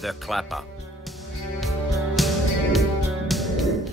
the clapper.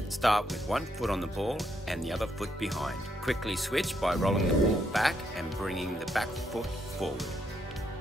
Start with one foot on the ball and the other foot behind. Quickly switch by rolling the ball back and bringing the back foot forward.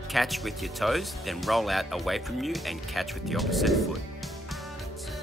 Catch with your toes, then roll out away from you and catch with the opposite foot.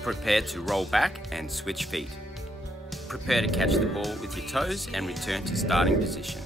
Prepare to roll back and switch feet. Prepare to catch the ball with your toes and return to starting position.